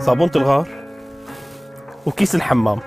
صابونة الغار وكيس الحمام.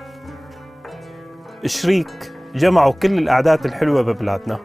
شريك جمعوا كل القعدات الحلوة ببلادنا.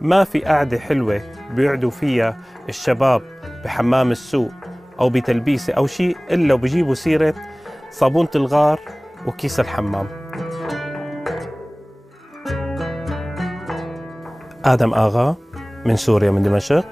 ما في قعدة حلوة بيقعدوا فيها الشباب بحمام السوق أو بتلبيسة أو شيء إلا وبيجيبوا سيرة صابونة الغار وكيس الحمام. آدم آغا من سوريا من دمشق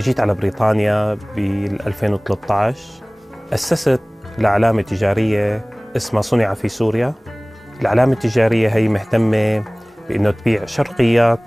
جيت على بريطانيا بال 2013 أسست لعلامة تجارية اسمها صنع في سوريا. العلامة التجارية هي مهتمة بأنه تبيع شرقيات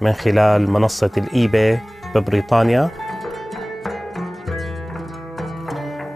من خلال منصة الإيباي ببريطانيا.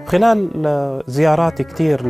خلال زياراتي كثير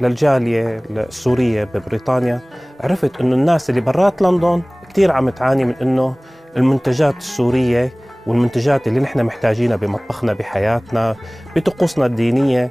للجالية السورية ببريطانيا عرفت أنه الناس اللي برات لندن كثير عم تعاني من أنه المنتجات السورية والمنتجات اللي نحن محتاجينها بمطبخنا بحياتنا بطقوسنا الدينية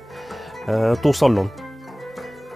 آه، توصل لهم.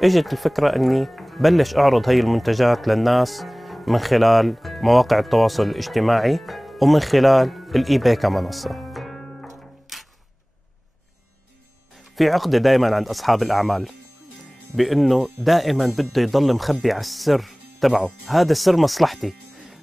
إجت الفكرة إني بلش أعرض هي المنتجات للناس من خلال مواقع التواصل الاجتماعي ومن خلال الايباي كمنصة. في عقدة دائما عند أصحاب الأعمال بأنه دائما بده يضل مخبي على السر تبعه. هذا سر مصلحتي.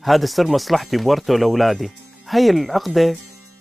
هذا سر مصلحتي بورته لأولادي. هي العقدة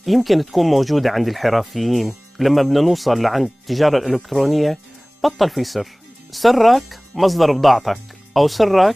يمكن تكون موجودة عند الحرفيين. لما بدنا نوصل لعند التجارة الإلكترونية بطل في سر. سرك مصدر بضاعتك أو سرك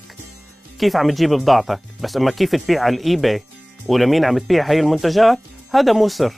كيف عم تجيب بضاعتك. بس أما كيف تبيع على الإيباي ولمين عم تبيع هاي المنتجات هذا مو سر.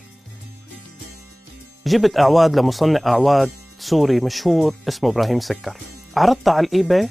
جبت أعواد لمصنع أعواد سوري مشهور اسمه إبراهيم سكر. عرضتها على eBay.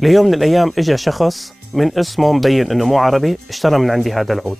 بيوم من الأيام إجا شخص من اسمه مبيّن إنه مو عربي اشترى من عندي هذا العود.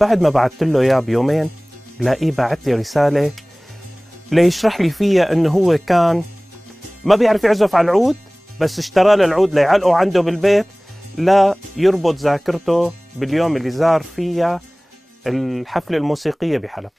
بعد ما بعثت له إياه بيومين لاقيه بعث لي رسالة ليشرح لي فيها إنه هو كان ما بيعرف يعزف على العود بس اشترى له العود ليعلقه عنده بالبيت لا يربط ذاكرته باليوم اللي زار فيها الحفلة الموسيقية بحلب.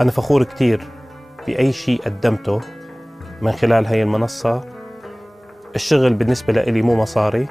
أنا فخور كتير بأي شيء قدمته من خلال هاي المنصة. الشغل بالنسبة لإلي مو مصاري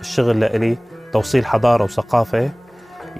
الشغل لإلي توصيل حضارة وثقافة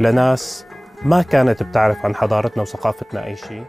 لناس ما كانت بتعرف عن حضارتنا وثقافتنا أي شيء.